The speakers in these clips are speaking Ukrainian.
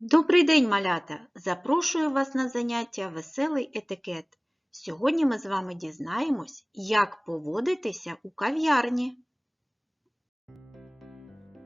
Добрий день, малята! Запрошую вас на заняття Веселий етикет. Сьогодні ми з вами дізнаємось, як поводитися у кав'ярні.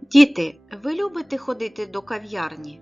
Діти, ви любите ходити до кав'ярні?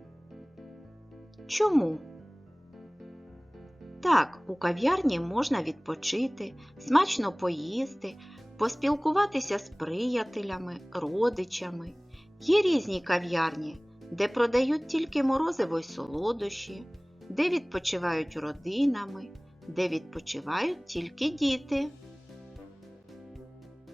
Чому? Так, у кав'ярні можна відпочити, смачно поїсти, поспілкуватися з приятелями, родичами. Є різні кав'ярні, де продають тільки морозиво й солодощі, де відпочивають родинами, де відпочивають тільки діти.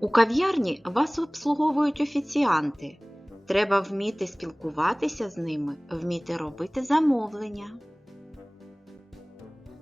У кав'ярні вас обслуговують офіціанти. Треба вміти спілкуватися з ними, вміти робити замовлення.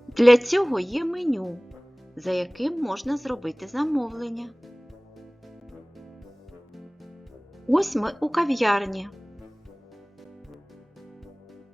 Для цього є меню, за яким можна зробити замовлення. Ось ми у кав'ярні.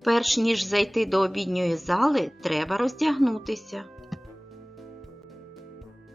Перш ніж зайти до обідньої зали, треба роздягнутися.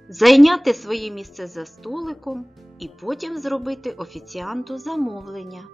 Зайняти своє місце за столиком і потім зробити офіціанту замовлення.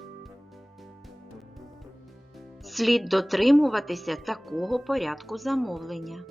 Слід дотримуватися такого порядку замовлення.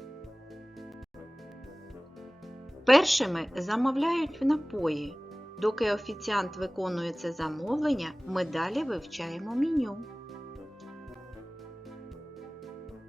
Першими замовляють напої. Доки офіціант виконує це замовлення, ми далі вивчаємо меню.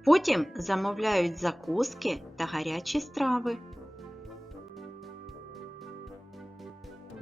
Потім замовляють закуски та гарячі страви.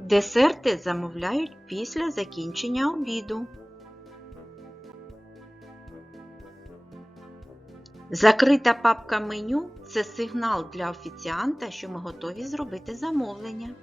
Десерти замовляють після закінчення обіду. Закрита папка меню це сигнал для офіціанта, що ми готові зробити замовлення.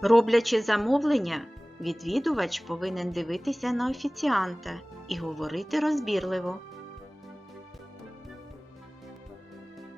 Роблячи замовлення, відвідувач повинен дивитися на офіціанта і говорити розбірливо.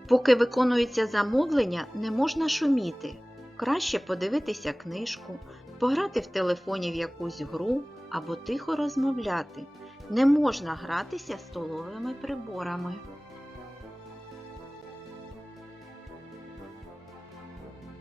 Поки виконується замовлення, не можна шуміти. Краще подивитися книжку, пограти в телефоні в якусь гру або тихо розмовляти. Не можна гратися столовими приборами.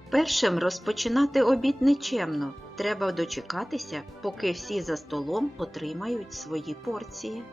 Першим розпочинати обід нечемно. Треба дочекатися, поки всі за столом отримають свої порції.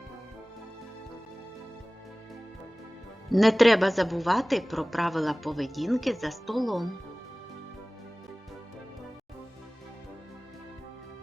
Не треба забувати про правила поведінки за столом.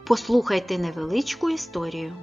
Послухайте невеличку історію.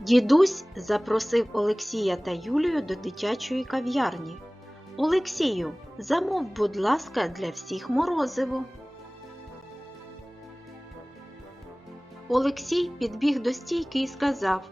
Дідусь запросив Олексія та Юлію до дитячої кав'ярні. Олексію, замов, будь ласка, для всіх морозиво. Олексій підбіг до стійки і сказав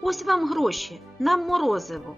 Ось вам гроші, нам морозиво.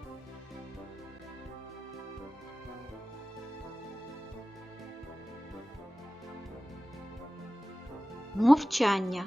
Мовчання.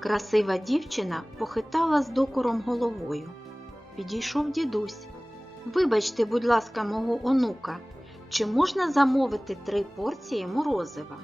Красива дівчина похитала з докором головою. Підійшов дідусь. Вибачте, будь ласка, мого онука, чи можна замовити три порції морозива?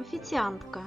Офіціантка.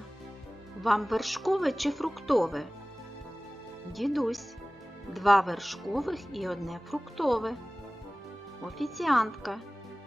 Вам вершкове чи фруктове? Дідусь. Два вершкових і одне фруктове. Офіціантка.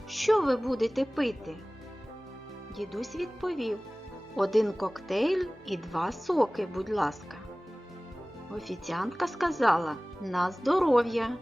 Що ви будете пити? Дідусь відповів. Один коктейль і два соки, будь ласка. Офіціантка сказала на здоров'я.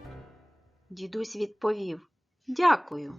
Дідусь відповів Дякую.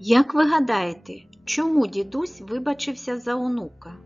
Як ви гадаєте, чому дідусь вибачився за онука?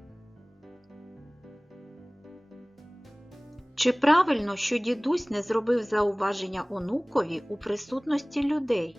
Чи правильно, що дідусь не зробив зауваження онукові у присутності людей?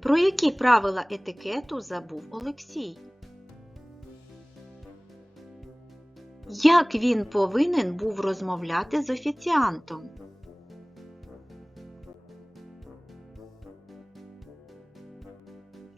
Про які правила етикету забув Олексій? Як він повинен був розмовляти з офіціантом?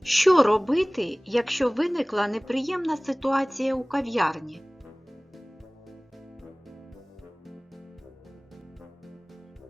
Що робити, якщо виникла неприємна ситуація у кав'ярні?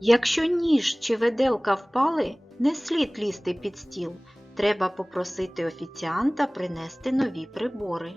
Якщо ніж чи виделка впали, не слід лізти під стіл. Треба попросити офіціанта принести нові прибори.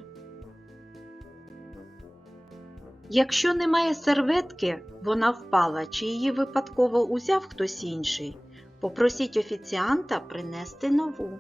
Якщо немає серветки, вона впала чи її випадково узяв хтось інший, попросіть офіціанта принести нову.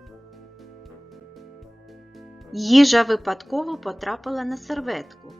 Їжа випадково потрапила на серветку.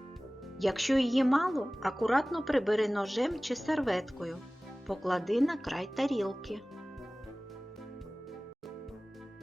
Якщо її мало, акуратно прибери ножем чи серветкою. Поклади на край тарілки.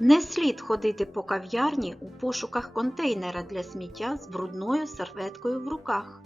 Не слід ходити по кав'ярні у пошуках контейнера для сміття з брудною серветкою в руках.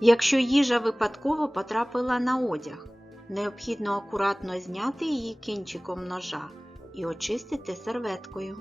Якщо їжа випадково потрапила на одяг, необхідно акуратно зняти її кінчиком ножа і очистити серветкою.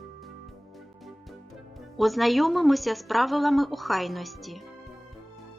Ознайомимося з правилами охайності.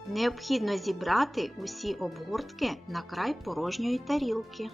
Необхідно зібрати усі обгортки на край порожньої тарілки.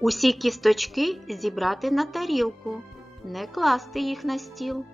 Усі кісточки зібрати на тарілку, не класти їх на стіл.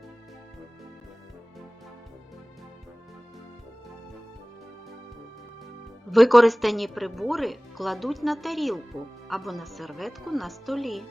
Використані прибори кладуть на тарілку або на серветку на столі.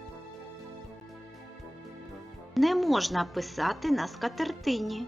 Не можна писати на скатертині.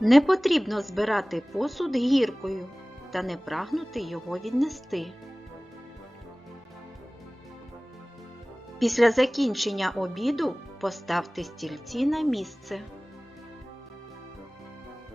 Не потрібно збирати посуд гіркою та не прагнути його віднести. Після закінчення обіду поставте стільці на місце.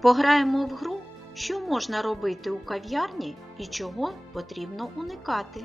Пограємо в гру, що можна робити у кав'ярні і чого потрібно уникати.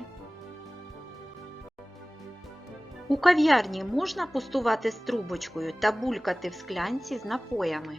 У кав'ярні можна пустувати з трубочкою та булькати в склянці з напоями.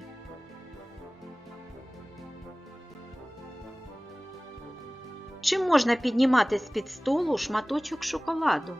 Чи можна піднімати з-під столу шматочок шоколаду?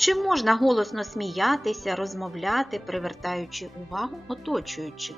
Чи можна голосно сміятися, розмовляти, привертаючи увагу оточуючих?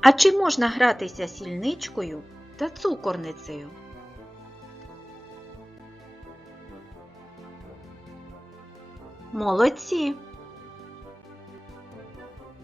А чи можна гратися сільничкою та цукорницею? Молодці!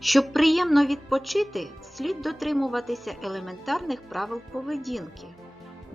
Щоб приємно відпочити, слід дотримуватися елементарних правил поведінки,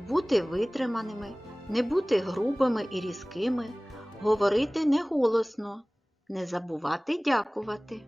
бути витриманими, не бути грубими і різкими, говорити неголосно, не забувати дякувати.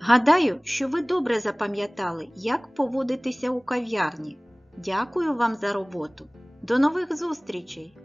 Гадаю, що ви добре запам'ятали, як поводитися у кав'ярні. Дякую вам за роботу. До нових зустрічей!